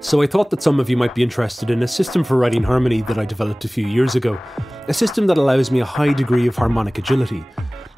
So I thought that some of you might be interested in a system for writing harmony that I developed a few years ago. A system that allows me a high degree of harmonic agility.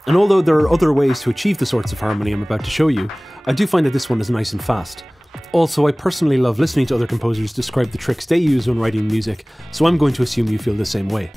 And although there are other ways to achieve the sorts of harmony I'm about to show you, I do find that this one is nice and fast. Also, I personally love listening to other composers describe the tricks they use when writing music, so I'm going to assume you feel the same way.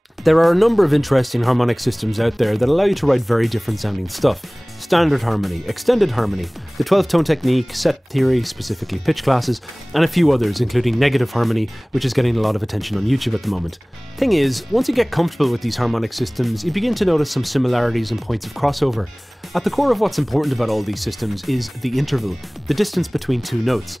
There are a number of interesting harmonic systems out there that allow you to write very different sounding stuff. Standard harmony, extended harmony, the 12 tone technique, set theory, specifically pitch classes, and a few others, including negative harmony, which is getting a lot of attention on YouTube at the moment. Thing is, once you get comfortable with these harmonic systems, you begin to notice some similarities and points of crossover. At the core of what's important about all these systems is the interval, the distance between two notes.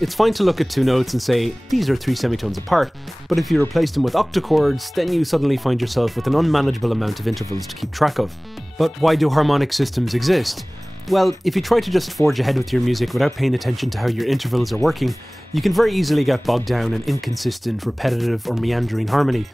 It's fine to look at two notes and say, these are three semitones apart, but if you replace them with octachords, then you suddenly find yourself with an unmanageable amount of intervals to keep track of. But why do harmonic systems exist? Well, if you try to just forge ahead with your music without paying attention to how your intervals are working, you can very easily get bogged down in inconsistent, repetitive, or meandering harmony.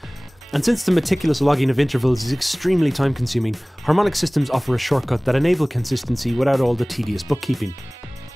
And since the meticulous logging of intervals is extremely time consuming, harmonic systems offer a shortcut that enable consistency without all the tedious bookkeeping.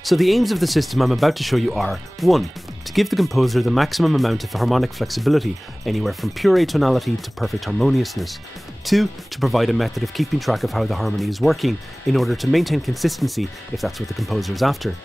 So the aims of the system I'm about to show you are 1. To give the composer the maximum amount of harmonic flexibility, anywhere from pure atonality to perfect harmoniousness. 2. To provide a method of keeping track of how the harmony is working, in order to maintain consistency if that's what the composer is after.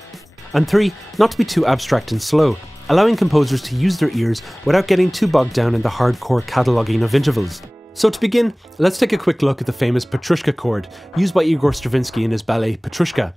And 3. Not to be too abstract and slow, allowing composers to use their ears without getting too bogged down in the hardcore cataloguing of intervals. So to begin, let's take a quick look at the famous Petrushka chord, used by Igor Stravinsky in his ballet Petrushka.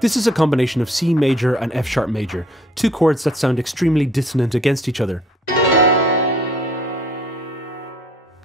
This is a combination of C major and F sharp major, two chords that sound extremely dissonant against each other.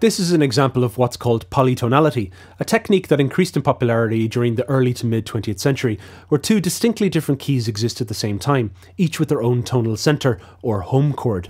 This is an example of what's called polytonality, a technique that increased in popularity during the early to mid 20th century, where two distinctly different keys exist at the same time, each with their own tonal centre, or home chord.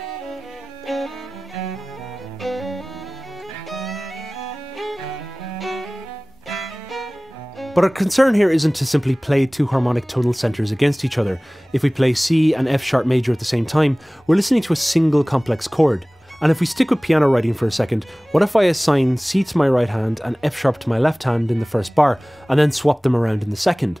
But our concern here isn't to simply play two harmonic tonal centres against each other. If we play C and F sharp major at the same time, we're listening to a single complex chord. And if we stick with piano writing for a second, what if I assign C to my right hand and F sharp to my left hand in the first bar, and then swap them around in the second?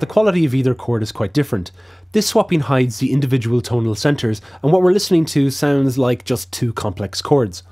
The quality of either chord is quite different. This swapping hides the individual tonal centres, and what we're listening to sounds like just two complex chords.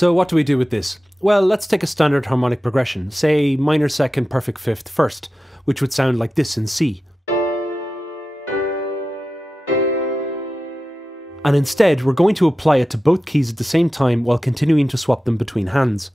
So what do we do with this? Well, let's take a standard harmonic progression, say minor second perfect fifth first, which would sound like this in C. And instead, we're going to apply it to both keys at the same time while continuing to swap them between hands.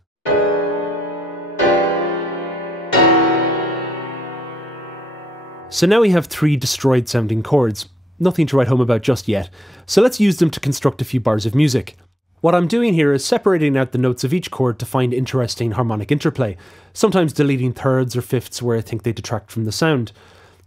So now we have three destroyed sounding chords. Nothing to write home about just yet, so let's use them to construct a few bars of music. What I'm doing here is separating out the notes of each chord to find interesting harmonic interplay, sometimes deleting thirds or fifths where I think they detract from the sound.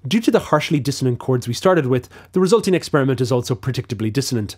Due to the harshly dissonant chords we started with, the resulting experiment is also predictably dissonant.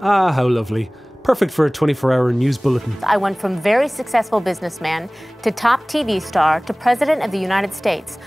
Ah, how lovely. Perfect for a 24 hour news bulletin. I went from very successful businessman to top TV star to President of the United States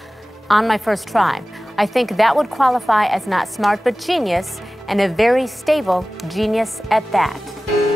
on my first try. I think that would qualify as not smart but genius, and a very stable genius at that.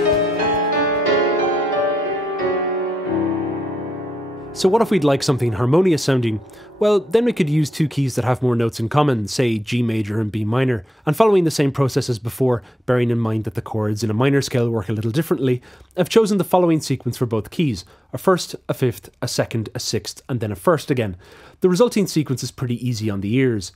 So what if we'd like something harmonious sounding? Well, then we could use two keys that have more notes in common, say G major and B minor, and following the same process as before, bearing in mind that the chords in a minor scale work a little differently, I've chosen the following sequence for both keys, a first, a fifth, a second, a sixth, and then a first again. The resulting sequence is pretty easy on the ears.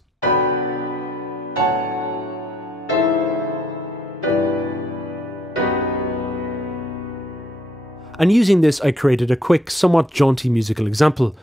And using this I created a quick, somewhat jaunty musical example.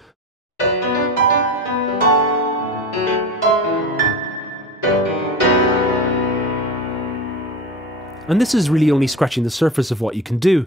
And this is really only scratching the surface of what you can do.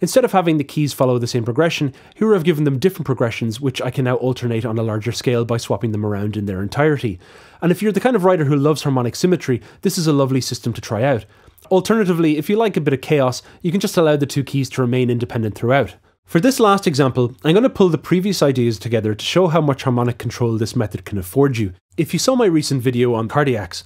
Instead of having the keys follow the same progression, here I've given them different progressions which I can now alternate on a larger scale by swapping them around in their entirety. And if you're the kind of writer who loves harmonic symmetry, this is a lovely system to try out. Alternatively, if you like a bit of chaos, you can just allow the two keys to remain independent throughout. For this last example, I'm going to pull the previous ideas together to show how much harmonic control this method can afford you. If you saw my recent video on Cardiacs,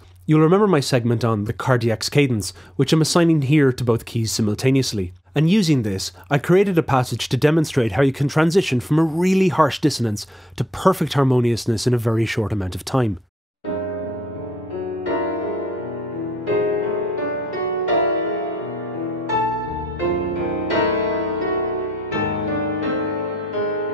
you'll remember my segment on the Cardiacs' cadence, which I'm assigning here to both keys simultaneously. And using this, I created a passage to demonstrate how you can transition from a really harsh dissonance to perfect harmoniousness in a very short amount of time.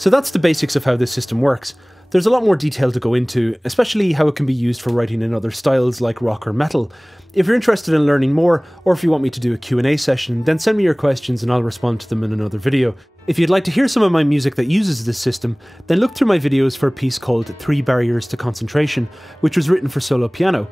So that's the basics of how this system works. There's a lot more detail to go into, especially how it can be used for writing in other styles like rock or metal. If you're interested in learning more, or if you want me to do a Q&A session, then send me your questions and I'll respond to them in another video. If you'd like to hear some of my music that uses this system, then look through my videos for a piece called Three Barriers to Concentration, which was written for solo piano.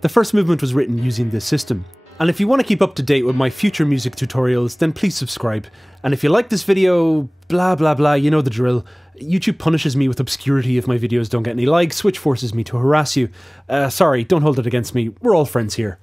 The first movement was written using this system. And if you want to keep up to date with my future music tutorials, then please subscribe. And if you like this video, blah blah blah, you know the drill. YouTube punishes me with obscurity if my videos don't get any likes, which forces me to harass you. Uh, sorry, don't hold it against me, we're all friends here.